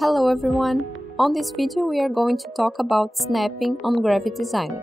Hello everyone! On this video we are going to talk about snapping on Gravit Designer.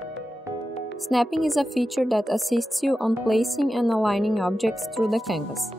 Snapping is a feature that assists you on placing and aligning objects through the canvas.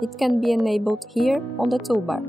It can be enabled here on the toolbar.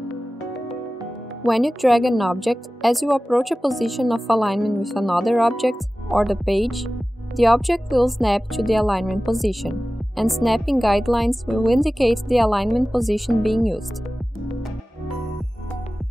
When you drag an object, as you approach a position of alignment with another object or the page, the object will snap to the alignment position, and snapping guidelines will indicate the alignment position being used.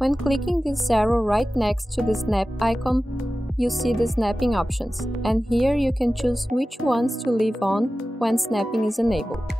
When clicking this arrow right next to the snap icon, you see the snapping options, and here you can choose which ones to leave on when snapping is enabled.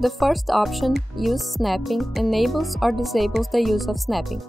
The first option, Use Snapping, enables or disables the use of snapping.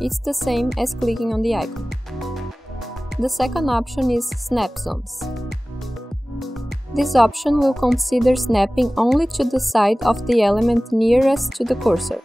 It's the same as clicking on the icon. The second option is Snap Zones. This option will consider snapping only to the side of the element nearest to the cursor.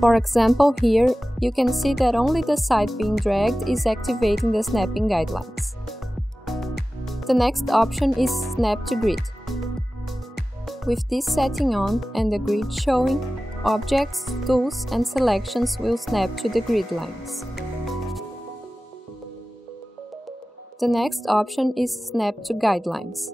For example, here you can see that only the side being dragged is activating the snapping guidelines. The next option is Snap to Grid. With this setting on and the grid showing, objects, tools and selections will snap to the grid lines. The next option is Snap to Guidelines.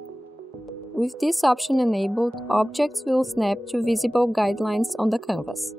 With this option enabled, objects will snap to visible guidelines on the canvas.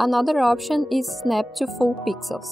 Another option is Snap to Full Pixels.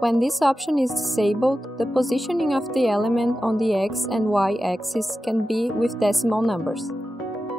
When this option is disabled, the positioning of the element on the x and y axis can be with decimal numbers.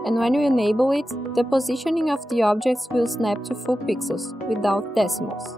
And when you enable it, the positioning of the objects will snap to full pixels, without decimals.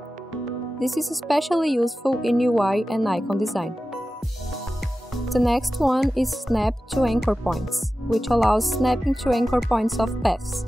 This is especially useful in UI and icon design. The next one is Snap to Anchor Points, which allows snapping to anchor points of paths.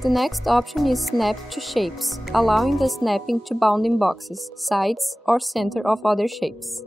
The next option is Snap to Shapes, allowing the snapping to bounding boxes, sides, or center of other shapes.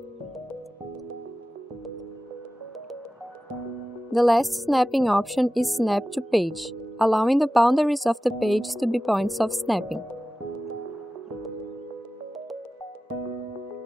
The last snapping option is Snap to Page, allowing the boundaries of the page to be points of snapping.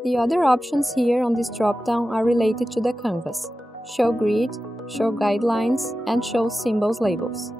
The other options here on this dropdown are related to the canvas Show Grid, Show Guidelines, and Show Symbols Labels.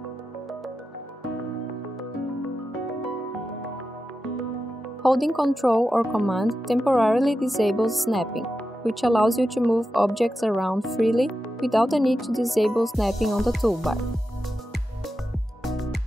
Holding Ctrl or Command temporarily disables snapping, which allows you to move objects around freely without the need to disable snapping on the toolbar.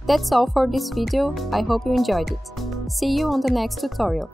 That's all for this video, I hope you enjoyed it. See you on the next tutorial.